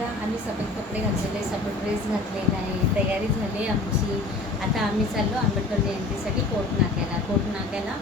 बघा आम्ही सफेद कपडे घातलेले सफेद ड्रेस घातलेला आहे. तयारी झाली आमची. आता आम्ही चाललो आंबेडकर जयंतीसाठी कोट नाक्याला कोट नाक्याला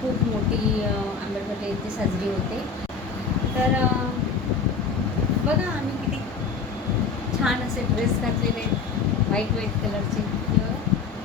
खूप मोठी आंबेडकर जयंती साजरी होते. तर बघा आम्ही किती छान असे ड्रेस घातलेले. आहेत व्हाईट व्हाईट कलरचे.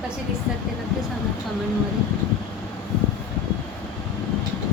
कसे दिसतात ते नक्की सांगा कमेंटमध्ये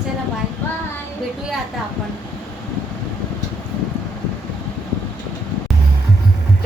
चला बाय बाय भेटूया आता आपण.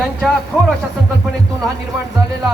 त्यांच्या थोर अशा संकल्पनेतून हा निर्माण झालेला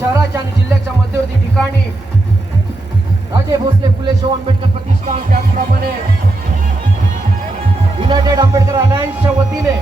शहराच्या आणि जिल्ह्याच्या मध्यवर्ती ठिकाणी राजे भोसले फुले शाहू आंबेडकर प्रतिष्ठान त्याचप्रमाणे युनायटेड आंबेडकर अलायन्सच्या वतीने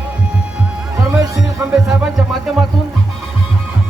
धर्मेश सुनील खांबे साहेबांच्या माध्यमातून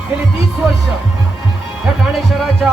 गेली तीस वर्ष या ठाणे शहराच्या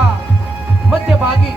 मध्यभागी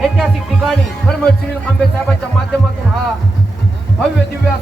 ऐतिहासिक ठिकाणी धर्मेश सुनील खांबे साहेबांच्या माध्यमातून हा भव्य दिव्या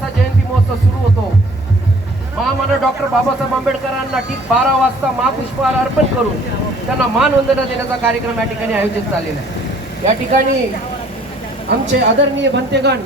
डॉक्टर बाबासाहेब आंबेडकरांना ठीक बारा वाजता महापुष्पहार अर्पण करून त्यांना मानवंदना देण्याचा कार्यक्रम या ठिकाणी आयोजित झालेला आहे. या ठिकाणी आमचे आदरणीय भंतेगण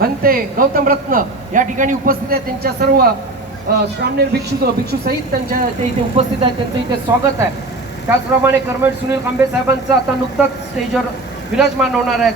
भंते गौतम रत्न या ठिकाणी उपस्थित आहेत. त्यांच्या सर्व श्रामनेर श्रामणेर भिक्षू भिक्षू सहित त्यांच्या ते इथे उपस्थित आहेत. त्यांचं इथे स्वागत आहे. त्याचप्रमाणे कर्मवीर सुनील खांबे साहेबांचं आता नुकताच स्टेजवर विराजमान होणार आहेत.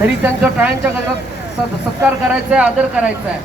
तरी त्यांच्या टाळ्यांच्या गजरात सत्कार करायचा आहे आदर करायचा आहे.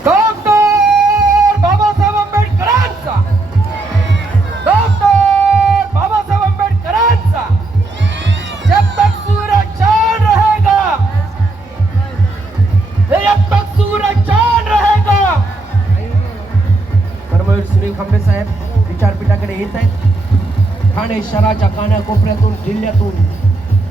विचारपीठाकडे येत आहेत. ठाणे शहराच्या कानाकोपऱ्यातून जिल्ह्यातून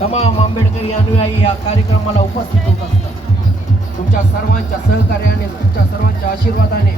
तमाम आंबेडकरी अनुयायी या कार्यक्रमाला उपस्थित होत असतात. तुमच्या सर्वांच्या सहकार्याने तुमच्या सर्वांच्या आशीर्वादाने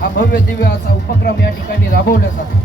हा भव्य दिव्य असा उपक्रम या ठिकाणी राबवला जातो.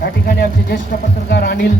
या ठिकाणी आमचे ज्येष्ठ पत्रकार अनिल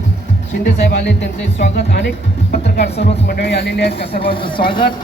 शिंदेसाहेब आले. त्यांचे स्वागत. अनेक पत्रकार सर्वच मंडळी आलेले आहेत. त्या सर्वांचं स्वागत.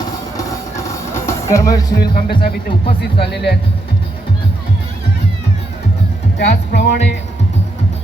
कर्मवीर सुनील खांबेसाहेब इथे उपस्थित झालेले आहेत. त्याचप्रमाणे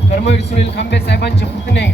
कर्मवीर सुनील खांबे साहेबांचे पुतणे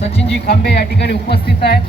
सचिनजी खांबे या ठिकाणी उपस्थित आहेत.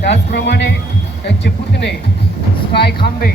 त्याचप्रमाणे त्यांचे पुतणे स्काय खांबे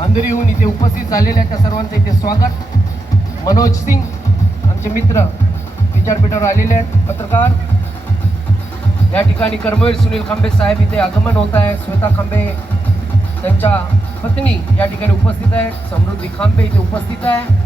अंधेरीहून इथे उपस्थित झालेले आहेत. त्या सर्वांचं इथे स्वागत. मनोज सिंग आमचे मित्र विचारपीठावर आलेले आहेत. पत्रकार या ठिकाणी कर्मवीर सुनील खांबे साहेब इथे आगमन होत आहे. श्वेता खांबे त्यांच्या पत्नी या ठिकाणी उपस्थित आहेत. समृद्धी खांबे इथे उपस्थित आहे.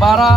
बारा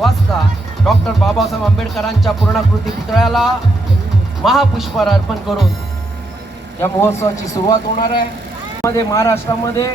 वाजता डॉक्टर बाबासाहेब आंबेडकरांच्या पूर्णाकृती पुतळ्याला महापुष्पार अर्पण करून या महोत्सवाची सुरुवात होणार आहे. मध्ये महाराष्ट्रामध्ये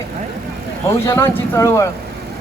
बहुजनांची चळवळ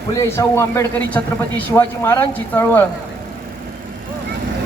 फुले शाहू आंबेडकरी छत्रपती शिवाजी महाराजांची चळवळ.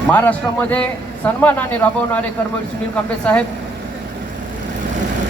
महाराष्ट्रामध्ये सन्मानाने राबवणारे कर्मवीर सुनील कांबे साहेब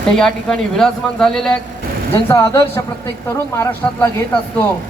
ते या ठिकाणी विराजमान झालेले आहेत. ज्यांचा आदर्श प्रत्येक तरुण महाराष्ट्रातला घेत असतो.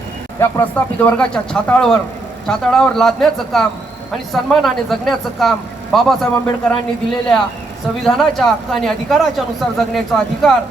या प्रस्थापित वर्गाच्या छाताळावर छाताळावर लादण्याचं काम आणि सन्मानाने जगण्याचं काम बाबासाहेब आंबेडकरांनी दिलेल्या संविधानाच्या हक्क आणि अधिकाराच्या नुसार जगण्याचा अधिकार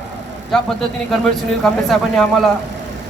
ज्या पद्धतीने कर्मवीर सुनील कांबळे साहेबांनी आम्हाला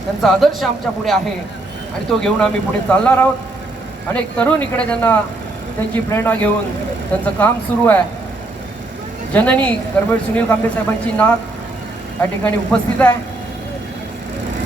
त्यांचा आदर्श आमच्या पुढे आहे आणि तो घेऊन आम्ही पुढे चालणार आहोत. अनेक तरुण इकडे त्यांना त्यांची प्रेरणा घेऊन त्यांचं काम सुरू आहे. जननी कर्मवीर सुनील कांबे साहेबांची नाक या ठिकाणी उपस्थित आहे.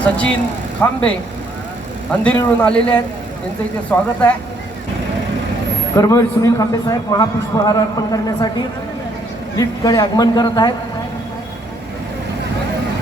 सचिन खांबे अंधेरीवरून आलेले आहेत. त्यांचं इथे स्वागत आहे. कर्मवीर सुनील खांबे साहेब महापुष्पहार अर्पण करण्यासाठी लिफ्टकडे आगमन करत आहेत.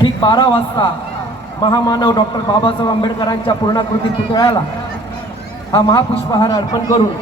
ठीक बारा वाजता महामानव डॉक्टर बाबासाहेब आंबेडकरांच्या पूर्णाकृती पुतळ्याला हा महापुष्पहार अर्पण करून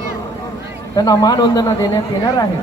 त्यांना मानवंदना देण्यात येणार आहे.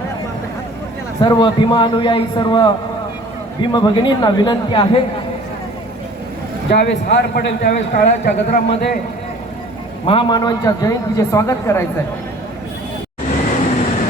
सर्व भीमा अनुयायी सर्व भीम भगिनींना विनंती आहे. ज्यावेळेस हार पडेल त्यावेळेस काळाच्या गजरामध्ये महामानवांच्या जयंतीचे स्वागत करायचं आहे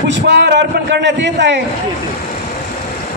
पुष्पहार अर्पण करण्यात येत आहे.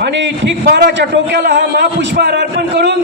आणि ठीक बाराच्या टोक्याला हा महापुष्पहार अर्पण करून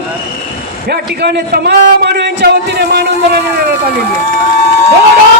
या ठिकाणी तमाम मानवांच्या वतीने मानवंदना देण्यात आलेली आहे.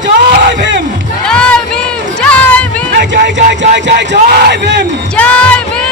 Jai Bhim! Jai Jai Jai Jai Jai Jai Jai Jai Jai Bhim!